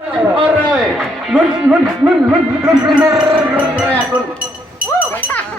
มาเลยรุ่นรุ่นรุ่นรุ่นรุ่นรุ่นรุ่นแรกรุ่น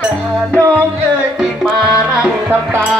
แต่น้องเอ๋ยที่มานั่งทำตา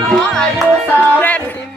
น้องอายุสามสิบ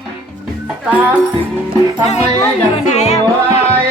สามสิบทำไมยังสวย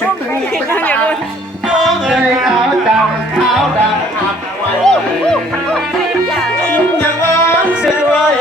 น้องเอ๋ยขาวดำขาวดำอับไว้ยังหวานสวย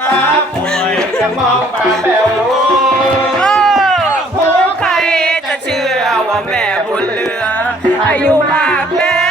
ตาป่วยยังมองตาแป๋ ออายุมากแล้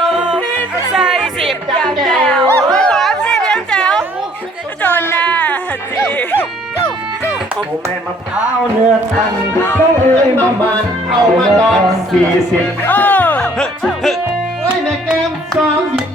วใส่สิบยังแจ๋วสามสิบยังแจ๋วจนหน้าจีโอ้แม่มะพร้าวเนื้อทันเขาเอ้ยมามันเอามาตอนสี่สิบโอ้เอ้ยแม่แก้มสองหยิบ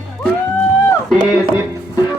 สี่สิบ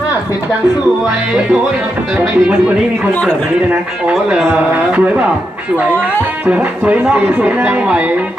ห้าสิบจังสวยโอ้ยเติมไม่ดีวันวันนี้มีคนเกิดวันนี้ด้วยนะ โอ้เหรอสวยเปล่า สวย สวยสวยนอกสี่สสิวยบในจังไหว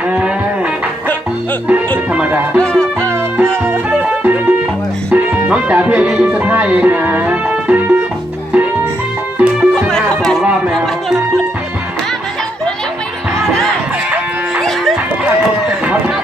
อ่าไม่ ธรรมดา น้องจ๋าพี่อายุยี่สิบห้าเองนะชนะสองรอบแล้ว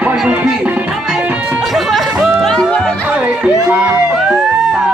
วันดูพี่เอ้ยที่มาตา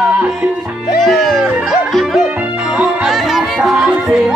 อายุสามสิบ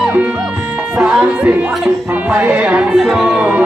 สามสิบทำไมอันสว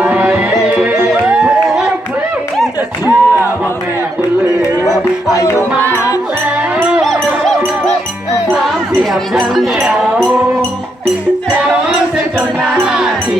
ออายุมากแล้วสามเสียบยังแจ๋วแจ๋วเส้นจนหน้าที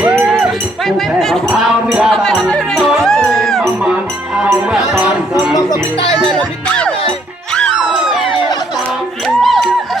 ผู้แพ้มะพร้าวเนื้อตันน้องเอ้ยมามันเอาเมื่อตอนสี่สิบได้เลยพี่ได้เลย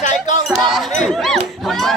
ใช้กล้องทำนี่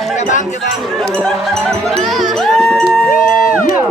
จะบ้างจะบ้างเยี่ยม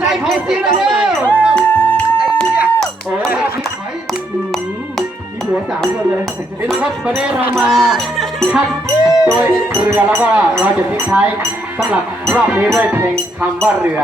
ใจของจริงนะเว้ย มีหัวสามคนเลยนี่นะครับวันนี้เรามาคัดโดยเรือแล้วก็เราจะทิ้งท้ายสำหรับรอบนี้ด้วยเพลงคำว่าเรือ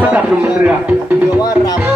สำหรับหนุ่มเรือหรือว่ารำ